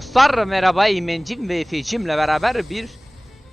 Dostlar merhaba İmencim ve Efe'cimle beraber bir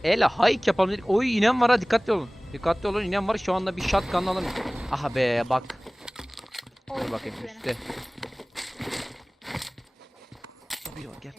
el hike yapalım dedik. Oy inen var ha dikkatli olun. Dikkatli olun inen var şu anda bir shotgun alalım. Aha be bak. Dur bakayım üstte. Biri var gel.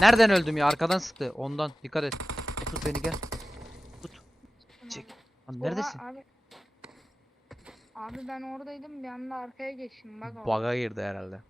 Nereden öldüm ya arkadan sıktı ondan dikkat et. Tut beni gel. Çek. Lan neredesin? Oha, abi. Abi ben oradaydım bir anda arkaya geçtim bak orada. Bug'a girdi herhalde.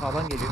Sağdan geliyor.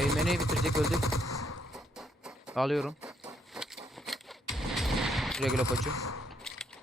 Eymen'i bitirecek öldü. Alıyorum. Güle güle koçum.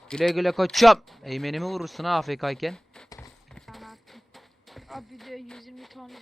Güle güle koçum. Eymen'imi vurursun ha AFK'yken. Abi de 120 tane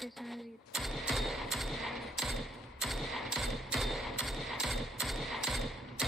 Sesiniz gitti.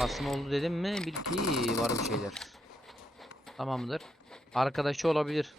Kasım oldu dedim mi bil ki var bir şeyler. Tamamdır. Arkadaşı olabilir.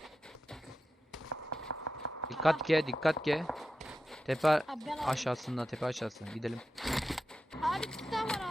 Dikkat ke dikkat ke. Tepe Abi ben aşağısında tepe aşağısı gidelim. Abi tane var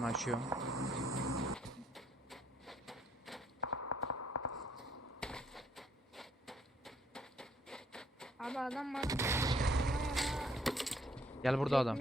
abi. Açıyorum. Abi adam bana Gel burada adam.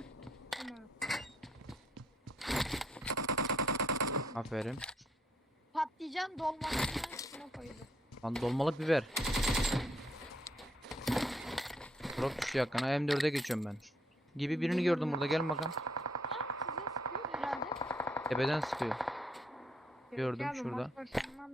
Aferin. Patlıcan dolmasının üstüne koydu. Lan dolmalık biber. Drop düşüyor yakana. M4'e geçiyorum ben. Gibi birini gördüm burada. Gel bakalım. Tepeden sıkıyor. Gördüm şurada.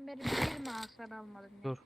Beri bir mi hasar almadın ya? Dur.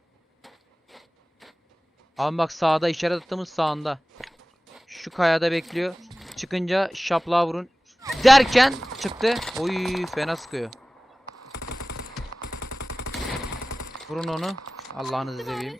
Abi bak sağda işaret attığımız sağında. Şu kayada bekliyor. Çıkınca şaplığa vurun. Derken çıktı. Oy fena sıkıyor. Vurun onu. Allah'ınızı seveyim.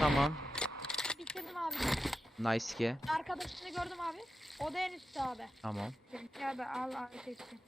Tamam. Bitirdim abi. Nice ki. Arkadaşını gördüm abi. O da en üstte abi. Tamam. Peki abi al ateşi.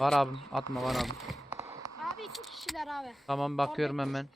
Var abim. Atma var abim. Abi iki kişiler abi. Tamam bakıyorum Orada hemen.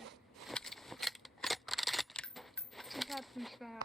Çık atmışlar abi.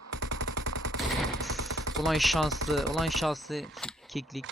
Ulan şanslı. Ulan şanslı. ki- Keklik.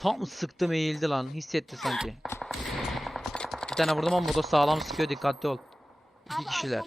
Tam sıktım eğildi lan. Hissetti sanki. Bir tane vurdum ama bu da sağlam sıkıyor. Dikkatli ol. İki Abi kişiler.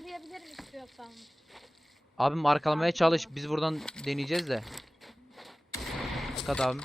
Abim arkalamaya çalış. Biz buradan deneyeceğiz de. Dikkat abim.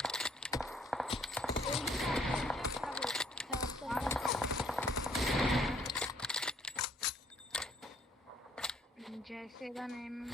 CS'den emin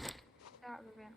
abi benim.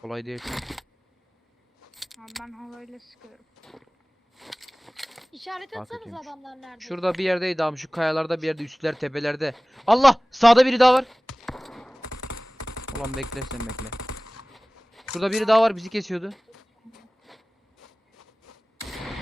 Kolay değil. Abi ben havayla sıkıyorum. İşaret Bak atsanız adamlar nerede? Şurada bir yerdeydi abi. Şu kayalarda bir yerde. Üstler tepelerde. Allah! Sağda biri daha var. Ulan bekle sen bekle. Şurada biri daha var. Bizi kesiyordu.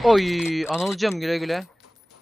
Oy! Anılcım güle güle.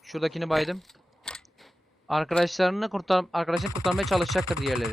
Şuradakini baydım. Arkadaşlarını kurtar arkadaşını kurtarmaya çalışacaktır diğerleri.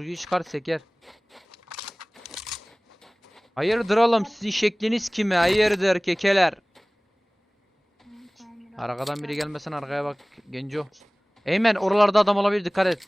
Ruyu çıkar seker. Hayırdır oğlum sizin şekliniz kime? Hayırdır kekeler? Arkadan biri gelmesin arkaya bak genco. Eymen oralarda adam olabilir dikkat et.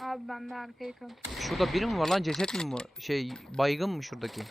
Abi ben de arkayı kontrol Şurada biri mi var lan ceset mi bu? Şey baygın mı şuradaki?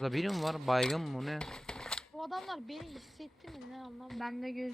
Burada biri mi var baygın mı ne? Bu adamlar beni hissetti mi ne anlamadım. Ben de göz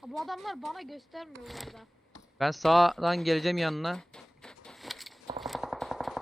Ha, Bu adamlar bana göstermiyor bu arada. Ben sağdan geleceğim yanına.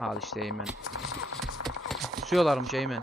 Al işte Eymen. Kusuyorlarmış Eymen.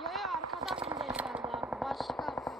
Yo yo arkadan birileri geldi abi. Başka arkadan.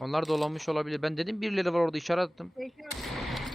Onlar dolanmış olabilir. Ben dedim birileri var orada işaret attım. Peki Yo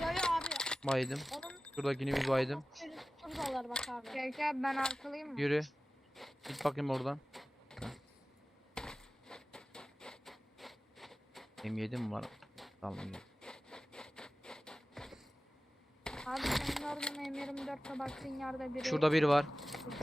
yo abi. Baydım. Onun Şuradakini bir baydım. şöyle şuradalar bak abi. Peki abi ben arkalayayım mı? Yürü. Git bakayım oradan. M7 mi var? Tamam. Abi senin oradan M24'e baktığın yerde biri. Şurada biri var.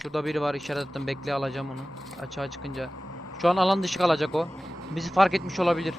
Şurada biri var işaret ettim. Bekle alacağım onu. Açığa çıkınca. Şu an alan dışı kalacak o. Bizi fark etmiş olabilir.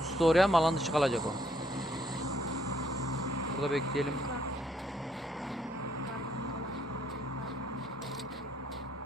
Usta oraya mı alan dışı kalacak o? Burada bekleyelim.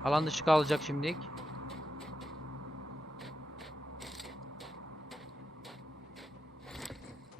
Alan dışı kalacak şimdilik.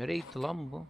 Nereye gitti lan bu?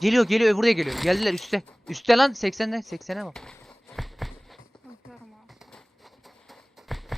Geliyor geliyor buraya geliyor. Geldiler üste. Üste lan 80'de 80'e bak. Bakıyorum abi.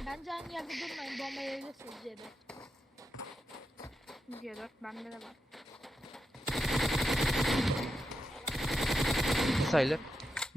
Bence aynı yerde durmayın. Bomba yiyebilirsiniz C'de. C4 bende de var. Bitti sayılır.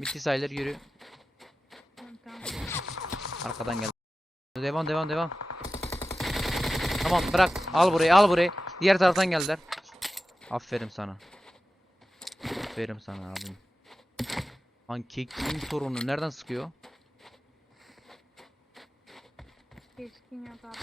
Bitti sayılır yürü. Tamam, tamam. Arkadan gel. Devam devam devam. Tamam bırak. Al burayı al burayı. Diğer taraftan geldiler. Aferin sana. Aferin sana abim. Lan kekin torunu nereden sıkıyor? Keskin yok abi.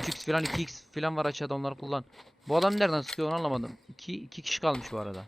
3x falan 2x falan var aşağıda onları kullan. Bu adam nereden sıkıyor onu anlamadım. 2 2 kişi kalmış bu arada.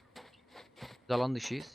Biz alan dışıyız.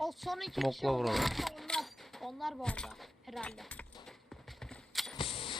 O son iki Smoke'la kişi vuralım. onlar. Onlar. Bu arada. Herhalde.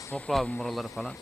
Smokla abim buraları falan. Abi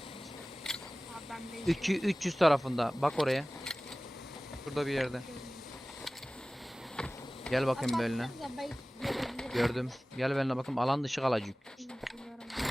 bende 2 300 tarafında. Bak oraya. Şurada bir yerde. Gel bakayım benimle. Gördüm. Gel benimle bakayım alan dışı kalacak.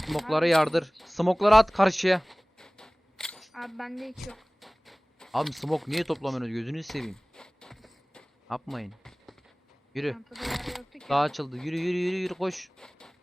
Smokları yardır. Smokları at karşıya. Abi bende hiç yok. Abi smoke niye toplamıyorsunuz gözünü seveyim. Yapmayın. Yürü. Daha açıldı. Yürü yürü yürü yürü koş.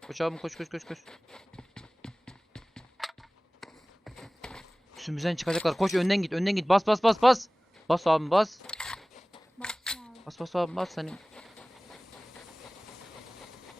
Koş abim koş koş koş koş. Üstümüzden çıkacaklar. Koş önden git önden git. Bas bas bas bas. Bas abim bas. Abi. Bas bas abim bas senin.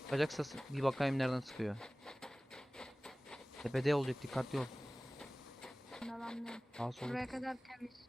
Çıkacaksa s- bir bakayım nereden sıkıyor. Tepede olacak dikkatli ol. Yalanlıyorum. Sağ sol. Buraya kadar temiz.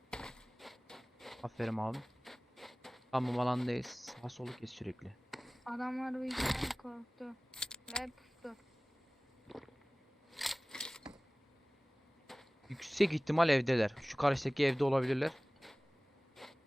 Aferin abi. Tamam alandayız. Sağ solu kes sürekli. Adamlar bir yüzden korktu. Ve pustu. Yüksek ihtimal evdeler. Şu karşıdaki evde olabilirler.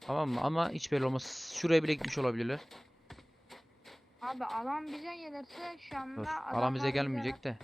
Tamam mı? Ama hiç belli olmaz. Şuraya bile gitmiş olabilirler. Abi alan bize gelirse şu anda Dur. Alan bize gelmeyecek de.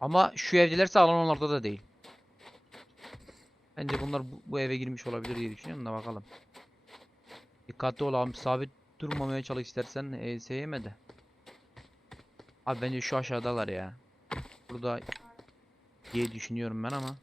Ama şu evdelerse alan onlarda da değil. Bence bunlar bu, bu eve girmiş olabilir diye düşünüyorum da bakalım. Dikkatli ol abi. Sabit durmamaya çalış istersen ES yeme de. Abi bence şu aşağıdalar ya. Burada diye düşünüyorum ben ama.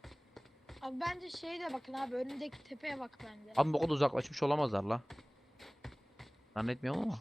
Abi bence şeye de bakın abi. Önündeki tepeye bak bence. Abi bu kadar uzaklaşmış olamazlar la. Zannetmiyorum ama.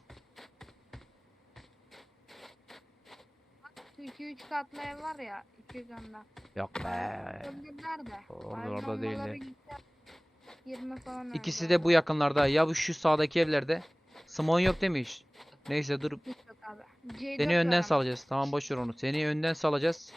Şu 2-3 katlı ev var ya 200 anda. Yok be. Öldürdüler de. Olmaları değildi. güzel. 20 falan İkisi de bu yakınlarda. Ya bu şu sağdaki evlerde. Simon yok demiş. Neyse dur. Hiç yok abi. C4 Seni önden salacağız. Tamam boş ver onu. Seni önden salacağız.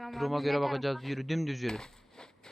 Tamam Duruma göre bakacağız. Yürü dümdüz yürü.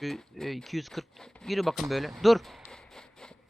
Şu, e, 240. Yürü bakın böyle. Dur.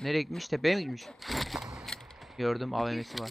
Nereye gitmiş? Tepeye mi gitmiş? Gördüm AVM'si var.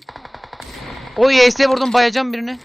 O YS vurdum bayacağım birini.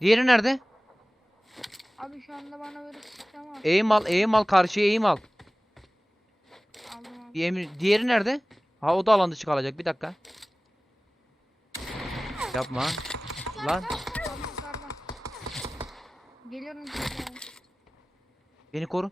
Diğeri nerede? Abi şu anda bana böyle sistem var. Eğim al, eğim al karşıya eğim al. Diğeri, diğeri nerede? Ha o da alan dışı kalacak. Bir dakika. Yapma. Lan. Size. beni koru.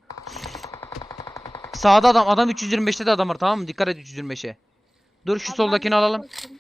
Sağda adam. Adam 325'te de adam var tamam mı? Dikkat et 325'e. Dur şu Abi soldakini alalım. koşuyorum.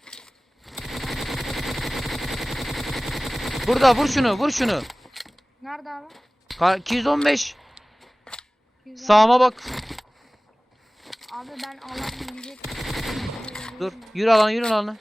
Burada vur şunu vur şunu. Nerede abi? Ka- 215. 200 Sağıma bak. Abi ben alan yiyecek. Dur. Yürü alana yürü alana.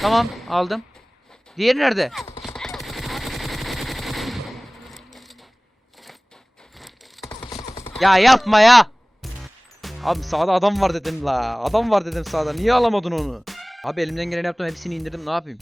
Tamam aldım. Diğeri nerede? Ya yapma ya. Abi sağda adam var dedim la. Adam var dedim sağda. Niye alamadın onu? Abi elimden geleni yaptım. Hepsini indirdim. Ne yapayım?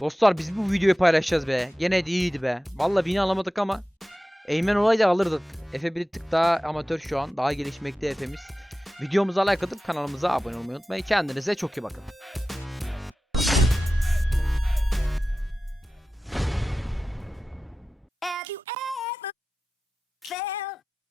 Dostlar biz bu videoyu paylaşacağız be. Gene de iyiydi be. Vallahi bini alamadık ama Eymen olaydı alırdık. Efe bir tık daha amatör şu an. Daha gelişmekte Efe'miz. Videomuza like atıp kanalımıza abone olmayı unutmayın. Kendinize çok iyi bakın.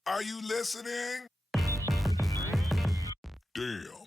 Are you listening? Damn.